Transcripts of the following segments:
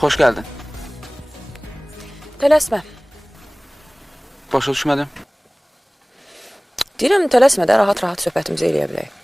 Hoş geldin. Tələsmə. Başa düşmedim. Deyirəm, tələsmə də rahat-rahat söhbətimizi eləyə bilək.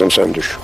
Kızım sen düş.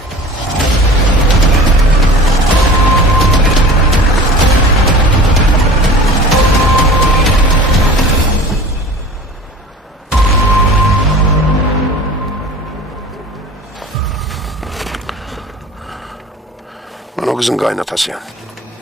Ben o kızın kaynatasıyım.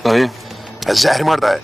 Dayı. Zehrimar dayı.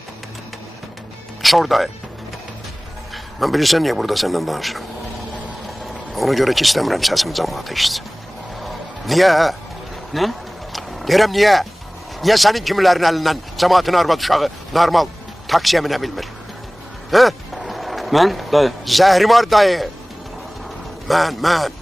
Çor dayı. Ben bilirsen niye burada senden danışırım. Ona göre ki istemiyorum sesimi cemaate işitsin. Niye ha? Ne? Deyirəm niyə? Niyə sənin kimilərin əlindən cəmaatın arvad uşağı normal taksiyə minə bilmir? Hə? Ben dayı. Zəhrimar dayı. Mən, mən.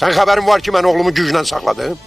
Sən xəbərin var ki, mən oğlumu güclə saxladım.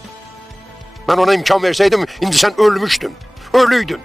Mən ona imkan versəydim, indi sən ölmüşdün. Ölüydün.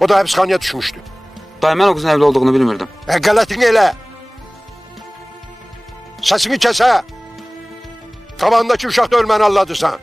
O da həbsxanaya düşmüşdü. Dayı ben o kızın evli olduğunu bilmirdim. E, qələtini elə. Səsini kəsə. Tabandakı uşaq da ölməni alladırsan.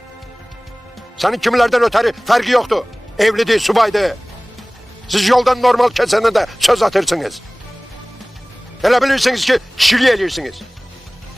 Sənin kimlərdən ötəri fərqi yoxdur. Evlidir, subaydır. Siz yoldan normal keçənə də söz atırsınız. Elə bilirsiniz ki, kişilik edirsiniz.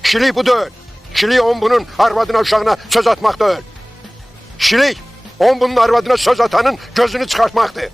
Kişilik bu deyil. Kişilik on bunun arvadına, uşağına söz atmaq deyil. Kişilik on bunun arvadına söz atanın gözünü çıxartmaqdır.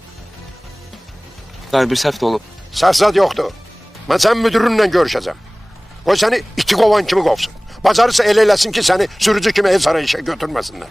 Dayı bir səhv olub. Səhsad yoxdur. Mən sənin müdürünlə görüşəcəm. O səni iti qovan kimi qovsun. Bacarırsa elə eləsin ki, səni sürücü kimi ev sarayı işə götürməsinlər.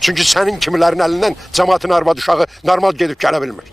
Çünki sənin kimilərin əlindən cəmaatın arvad uşağı normal gedib gələ bilmir.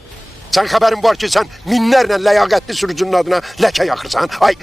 Sən xəbərin var ki, sən minlərlə ləyaqətli sürücünün adına ləkə yaxırsan. Ay!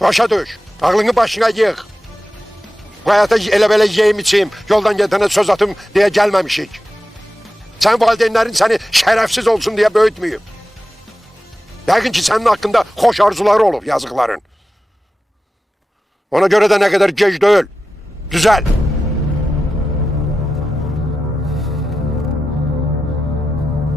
Başa düş. Ağlını başına yığ. Bu həyata elə belə yeyim içeyim, yoldan gedənə söz atım deyə gəlməmişik. Sən valideynlərin səni şərəfsiz olsun deyə böyütməyib. Yəqin ki, sənin haqqında xoş arzuları olur yazıqların. Ona görə də nə qədər gec deyil. Düzəl.